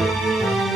Música